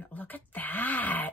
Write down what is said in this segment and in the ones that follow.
And look at that.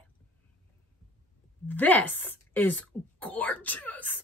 This is gorgeous.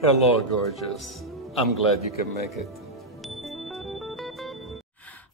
Hello, gorgeous. I'm glad you can make it.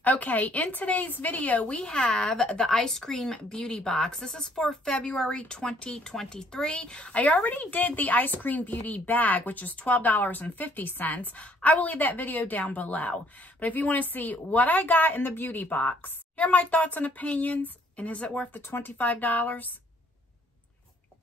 Okay, in today's video, we have the Eyescream Beauty Box. This is for February 2023. I already did the Eyescream Beauty Bag, which is $12.50. I will leave that video down below. But if you want to see what I got in the beauty box, are my thoughts and opinions. And is it worth the $25?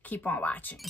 Keep on watching.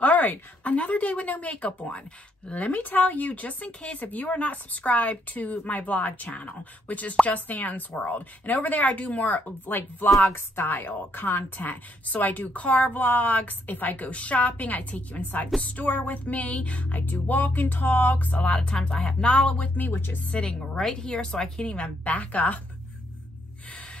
All right, another day with no makeup on. Let me tell you, just in case if you are not subscribed to my vlog channel, which is Just Anne's World. And over there, I do more like vlog style content. So I do car vlogs. If I go shopping, I take you inside the store with me. I do walk and talks. A lot of times I have Nala with me, which is sitting right here, so I can't even back up.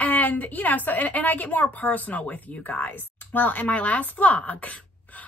And, you know, so, and, and I get more personal with you guys. Well, in my last vlog,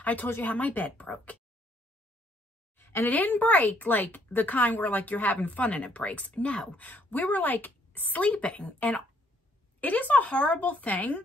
I told you how my bed broke. And it didn't break like the kind where like you're having fun and it breaks. No, we were like sleeping and it is a horrible thing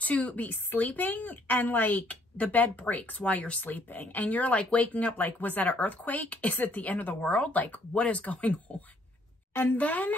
to be sleeping and like the bed breaks while you're sleeping and you're like waking up like, was that an earthquake? Is it the end of the world? Like what is going on? And then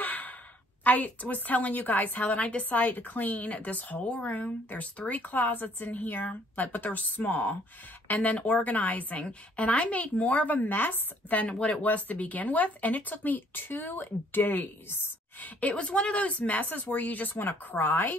I was telling you guys how then I decided to clean this whole room. There's three closets in here, like, but they're small. And then organizing. And I made more of a mess than what it was to begin with. And it took me two days. It was one of those messes where you just want to cry.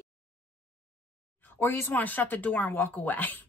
Or you just want to shut the door and walk away.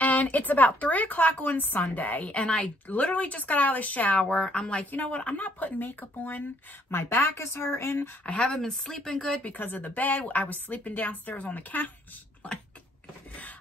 And it's about 3 o'clock on Sunday, and I literally just got out of the shower. I'm like, you know what? I'm not putting makeup on. My back is hurting. I haven't been sleeping good because of the bed. I was sleeping downstairs on the couch. Like,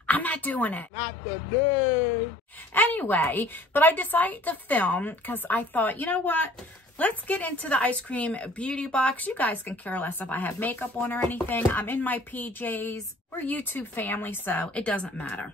I'm not doing it. Not today. Anyway, but I decided to film because I thought, you know what? Let's get into the Eyescream beauty box. You guys can care less if I have makeup on or anything. I'm in my PJs. We're YouTube family, so it doesn't matter.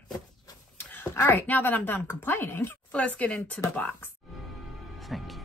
All right, now that I'm done complaining, let's get into the box. Thank you.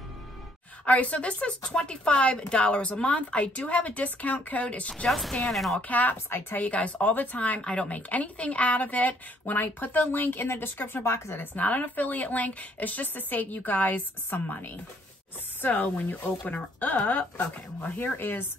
All right, so this is $25 a month. I do have a discount code. It's JustAnne in all caps. I tell you guys all the time, I don't make anything out of it. When I put the link in the description box that it's not an affiliate link, it's just to save you guys some money. So when you open her up, okay, well, here is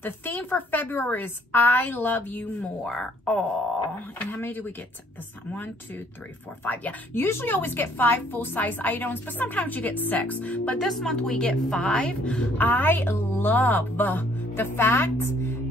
the theme for February is I love you more. Oh, and how many do we get this time? One, two, three, four, five. Yeah, usually always get five full-size items, but sometimes you get six. But this month we get five. I love the fact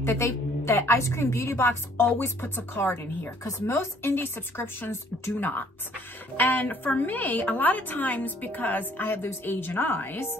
that they that Eyescream Beauty Box always puts a card in here because most indie subscriptions do not. And for me, a lot of times because I have those Asian eyes,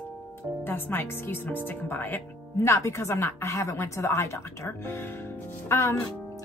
that's my excuse and I'm sticking by it not because I'm not, I haven't went to the eye doctor. Um,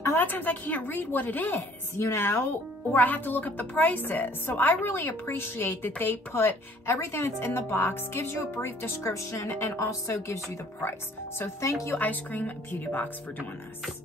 a lot of times I can't read what it is, you know, or I have to look up the prices. So I really appreciate that they put everything that's in the box, gives you a brief description, and also gives you the price. So thank you, Eyescream Beauty Box, for doing this.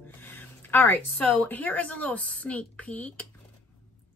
All right, so here is a little sneak peek.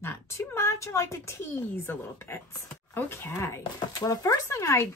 Not too much, I like to tease a little bit. Okay, well, the first thing I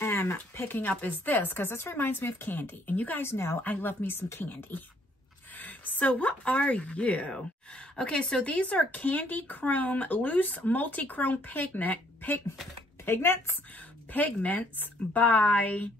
am picking up is this because this reminds me of candy. And you guys know I love me some candy. So what are you? Okay, so these are Candy Chrome Loose Multi-Chrome Pigment, pig, Pigments? Pigments by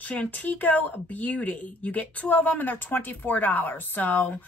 Chantico Beauty. You get two of them and they're $24. So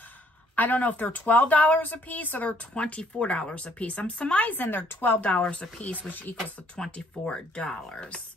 I don't know if they're $12 a piece or they're $24 a piece. I'm surmising they're $12 a piece, which equals the $24.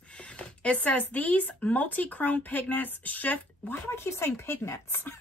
It says these multi-chrome pigments shift. Why do I keep saying pigments?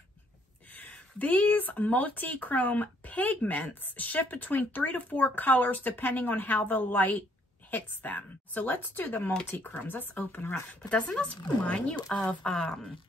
These multi-chrome pigments shift between three to four colors depending on how the light hits them. So let's do the multi-chromes. Let's open her up. But doesn't this remind you of um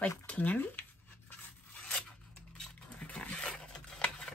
like candy? Okay.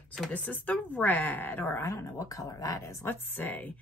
So this is the red, or I don't know what color that is. Let's see.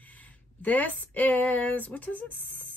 This is, what does it say?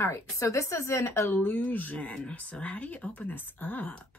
All right, so this is an illusion. So how do you open this up?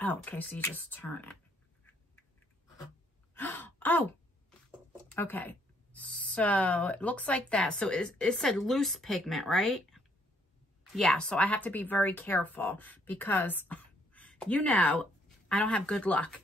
Oh, okay, so you just turn it. Oh, okay. So it looks like that. So it, it said loose pigment, right? Yeah, so I have to be very careful because you know I don't have good luck.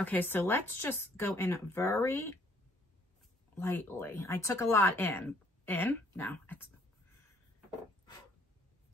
Okay, so let's just go in very lightly. I took a lot in. In? No.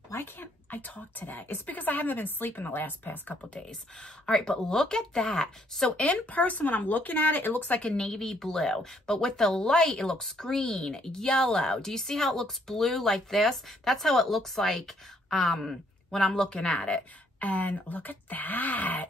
Why can't I talk today? It's because I haven't been sleeping the last past couple days. All right, but look at that. So in person, when I'm looking at it, it looks like a navy blue. But with the light, it looks green, yellow. Do you see how it looks blue like this? That's how it looks like um, when I'm looking at it. And look at that.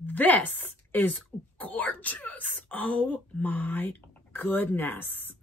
This is gorgeous. Oh my goodness.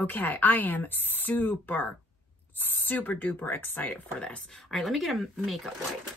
Okay, I am super, super duper excited for this. All right, let me get a makeup wipe.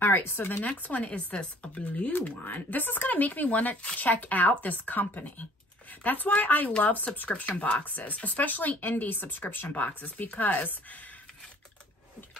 All right, so the next one is this blue one. This is going to make me want to check out this company. That's why I love subscription boxes, especially indie subscription boxes, because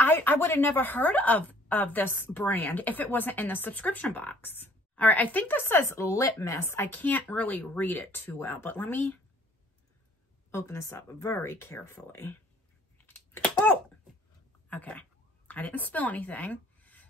I, I would have never heard of, of this brand if it wasn't in the subscription box. All right, I think this says Litmus. I can't really read it too well, but let me open this up very carefully. Oh, okay. I didn't spill anything.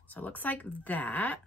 So it looks like that.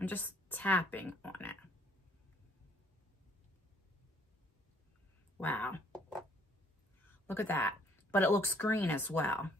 I'm just tapping on it. Wow. Look at that. But it looks green as well.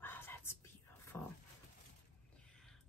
Wow, that's beautiful.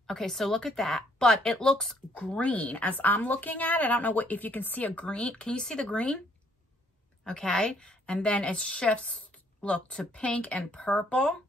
Okay, so look at that. But it looks green as I'm looking at it. I don't know what if you can see a green. Can you see the green? Okay, and then it shifts, look, to pink and purple.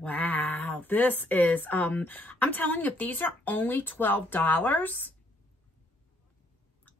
Wow, this is, um, I'm telling you, if these are only $12,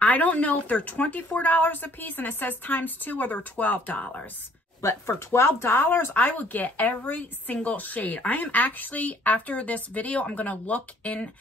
I don't know if they're $24 a piece and it says times two or they're $12. But for $12, I will get every single shade. I am actually, after this video, I'm going to look in,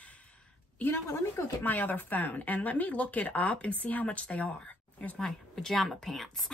you know what, let me go get my other phone and let me look it up and see how much they are. Here's my pajama pants.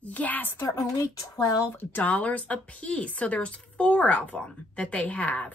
yes, they're only $12 a piece. So there's four of them that they have.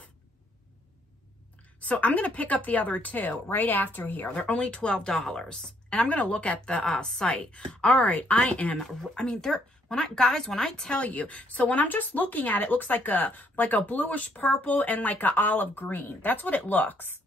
So I'm going to pick up the other two right after here. They're only $12. And I'm going to look at the uh, site. All right, I am, I mean, they're, when I, guys, when I tell you, so when I'm just looking at it, it looks like a, like a bluish purple and like a olive green. That's what it looks.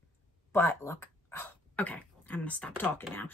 But look, oh, okay, I'm going to stop talking now.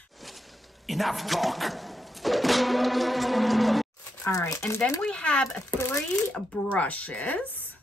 Enough talk. All right, and then we have three brushes.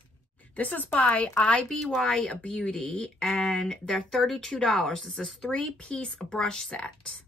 This is by IBY Beauty, and they're $32. This is three-piece brush set.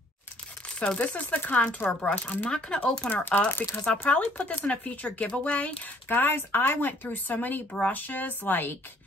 So this is the contour brush. I'm not going to open her up because I'll probably put this in a future giveaway. Guys, I went through so many brushes like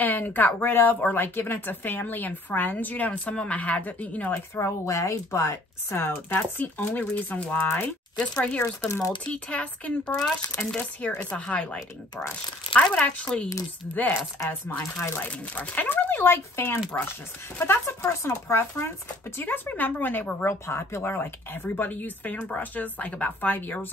and got rid of or like given it to family and friends, you know, and some of them I had to, you know, like throw away. But so that's the only reason why. This right here is the multitasking brush, and this here is a highlighting brush. I would actually use this as my highlighting brush. I don't really like fan brushes, but that's a personal preference. But do you guys remember when they were real popular? Like everybody used fan brushes like about five years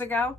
ago?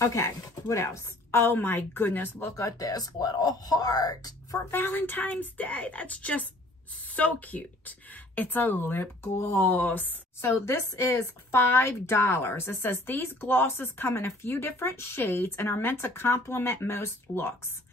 Okay, what else? Oh my goodness, look at this little heart for Valentine's Day. That's just so cute. It's a lip gloss. So this is $5. It says these glosses come in a few different shades and are meant to complement most looks.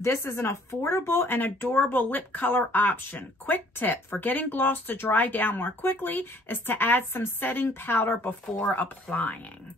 This is an affordable and adorable lip color option. Quick tip for getting gloss to dry down more quickly is to add some setting powder before applying.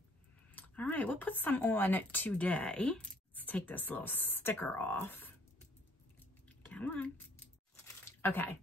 All right, we'll put some on today. Let's take this little sticker off. Come on. Okay,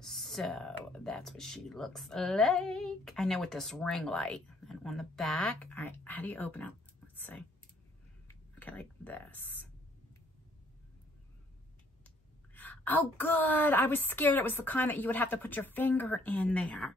so that's what she looks like. I know with this ring light and on the back. All right, how do you open it? Let's see. Okay, like this. Oh, good. I was scared it was the kind that you would have to put your finger in there.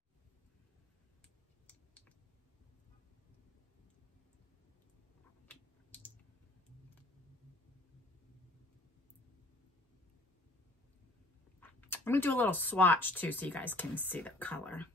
Let me do a little swatch too so you guys can see the color.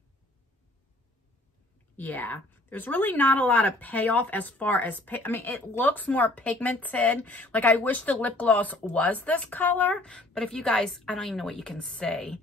Yeah, there's really not a lot of payoff as far as, I mean, it looks more pigmented. Like I wish the lip gloss was this color, but if you guys, I don't even know what you can say.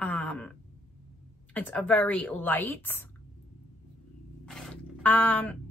Um, it's a very light. Um,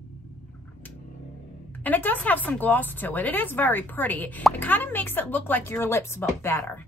And it does have some gloss to it. It is very pretty. It kind of makes it look like your lips, but better.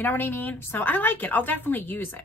You know what I mean? So I like it. I'll definitely use it.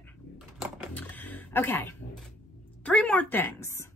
Okay. Three more things.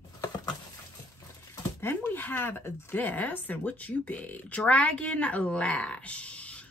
Then we have this, and what you be? Dragon Lash.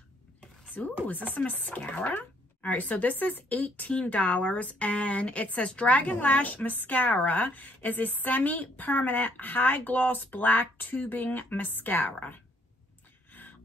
Ooh, is this a mascara? All right, so this is $18 and it says Dragon Lash Mascara is a semi-permanent high gloss black tubing mascara.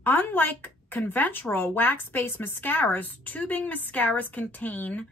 Unlike conventional wax-based mascaras, tubing mascaras contain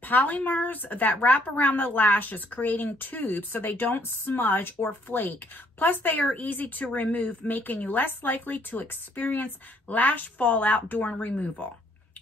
polymers that wrap around the lashes, creating tubes so they don't smudge or flake. Plus, they are easy to remove, making you less likely to experience lash fallout during removal.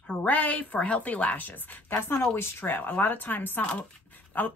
Hooray for healthy lashes. That's not always true. A lot of times, some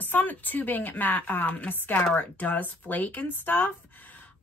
some tubing ma um, mascara does flake and stuff.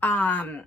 Um,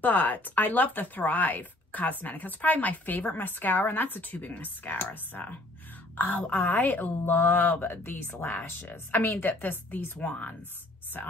but I love the Thrive Cosmetic. That's probably my favorite mascara, and that's a tubing mascara, so... Oh, I love these lashes. I mean, that this these wands. So,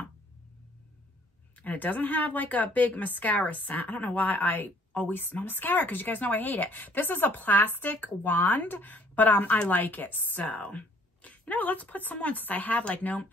and it doesn't have like a big mascara scent. I don't know why I always smell mascara because you guys know I hate it. This is a plastic wand, but um, I like it. So, you know, let's put some on since I have like no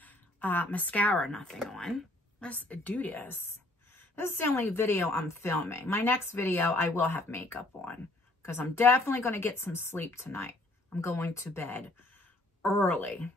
uh, mascara or nothing on. Let's do this. This is the only video I'm filming. My next video, I will have makeup on because I'm definitely going to get some sleep tonight. I'm going to bed early.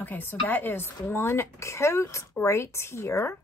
Okay, so that is one coat right here.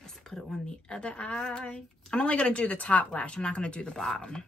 Let's put it on the other eye. I'm only going to do the top lash. I'm not going to do the bottom.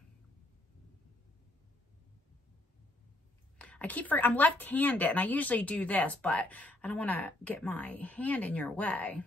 I keep, for, I'm left-handed, and I usually do this, but I don't want to get my hand in your way.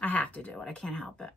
I have to do it. I can't help it.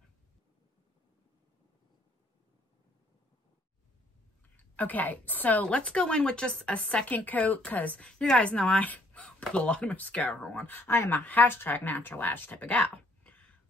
Okay, so let's go in with just a second coat because you guys know I put a lot of mascara on. I am a hashtag natural lash type of gal.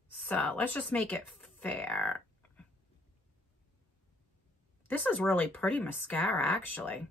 So let's just make it fair. This is really pretty mascara, actually.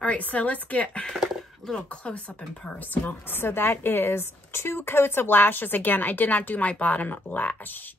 All right, so let's get a little close up and personal. So that is two coats of lashes. Again, I did not do my bottom lash.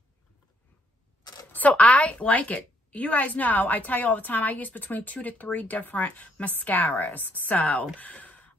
So I like it. You guys know, I tell you all the time, I use between two to three different mascaras. So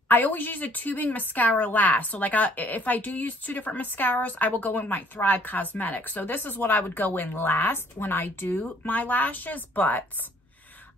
I always use a tubing mascara last. So like I, if I do use two different mascaras, I will go in my Thrive Cosmetics. So this is what I would go in last when I do my lashes. But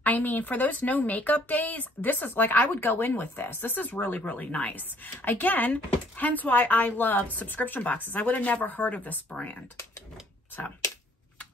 I mean, for those no makeup days, this is like, I would go in with this. This is really, really nice. Again, hence why I love subscription boxes. I would have never heard of this brand. So,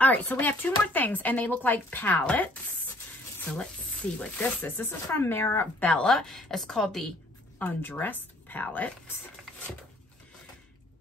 all right, so we have two more things, and they look like palettes. So let's see what this is. This is from Mirabella. It's called the Undressed palette.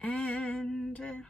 And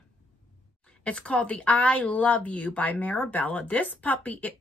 it's called the I Love You by Mirabella. This puppy, it,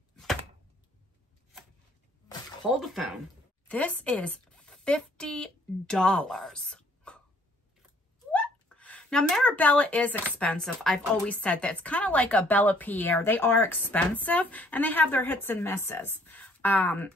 Hold the phone. This is $50. Now, Mirabella is expensive. I've always said that. It's kind of like a Bella Pierre. They are expensive, and they have their hits and misses. Um,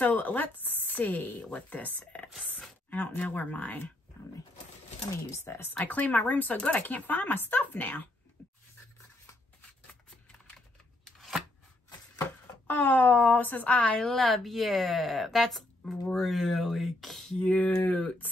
so, let's see what this is. I don't know where my... Let me, let me use this. I clean my room so good, I can't find my stuff now. Oh, says, I love you. That's really cute.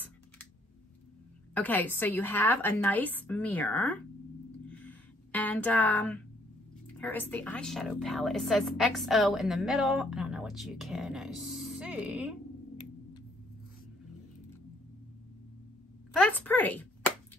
Okay, so you have a nice mirror. And um, here is the eyeshadow palette. It says XO in the middle. I don't know what you can see. But that's pretty.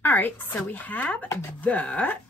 All right, so we have that.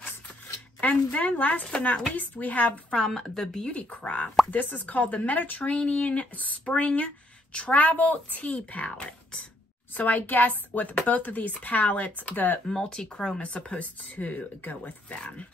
And then last but not least, we have from the Beauty Crop. This is called the Mediterranean Spring Travel Tea Palette. So I guess with both of these palettes, the multi-chrome is supposed to go with them.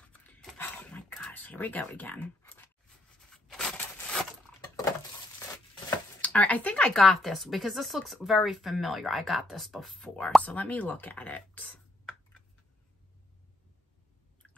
Oh gosh, here we go again. All right, I think I got this because this looks very familiar. I got this before, so let me look at it.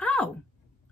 Oh,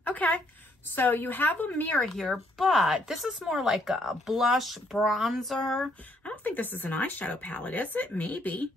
okay. So you have a mirror here, but this is more like a blush bronzer. I don't think this is an eyeshadow palette, is it? Maybe.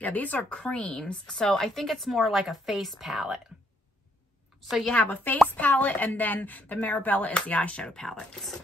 Yeah, these are creams. So I think it's more like a face palette. So you have a face palette and then the Mirabella is the eyeshadow palette.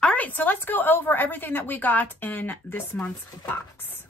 All right, so let's go over everything that we got in this month's box.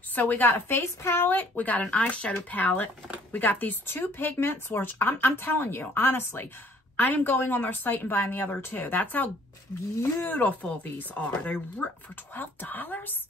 So we got a face palette, we got an eyeshadow palette, we got these two pigments, which I'm, I'm telling you, honestly, I am going on their site and buying the other two. That's how beautiful these are. They for $12?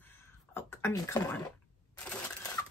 Oh, I mean, come on.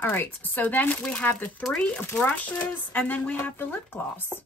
All right, so then we have the three brushes and then we have the lip gloss.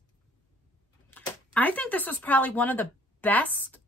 I think this was probably one of the best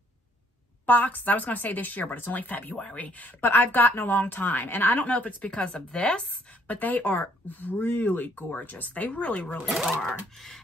boxes. I was going to say this year, but it's only February. But I've gotten a long time. And I don't know if it's because of this, but they are really gorgeous. They really, really are.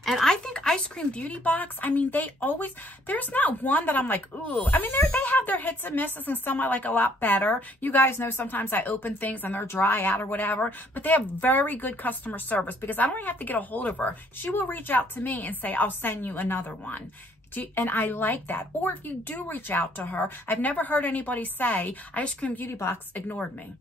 And I think Eyescream Beauty Box, I mean, they always, there's not one that I'm like, ooh. I mean, they have their hits and misses and some I like a lot better. You guys know sometimes I open things and they're dry out or whatever. But they have very good customer service because I don't even have to get a hold of her. She will reach out to me and say, I'll send you another one. You, and I like that. Or if you do reach out to her, I've never heard anybody say, Eyescream Beauty Box ignored me.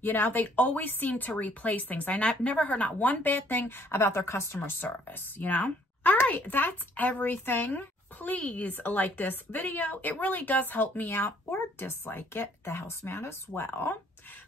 You know, they always seem to replace things. I've never heard not one bad thing about their customer service, you know? All right, that's everything. Please like this video. It really does help me out or dislike it. The house man as well.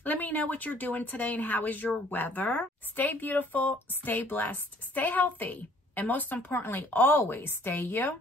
Let me know what you're doing today and how is your weather. Stay beautiful, stay blessed, stay healthy, and most importantly, always stay you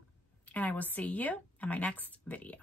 and I will see you in my next video.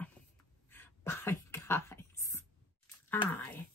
Bye, guys. I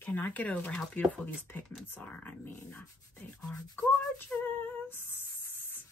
cannot get over how beautiful these pigments are. I mean, they are gorgeous.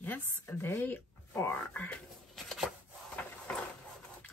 Yes, they are.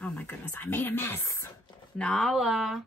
Oh my goodness, I made a mess. Nala.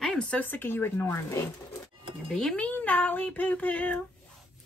I am so sick of you ignoring me. You're being mean, Nolly Poo Poo.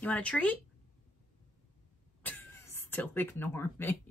You want a treat? still ignore me.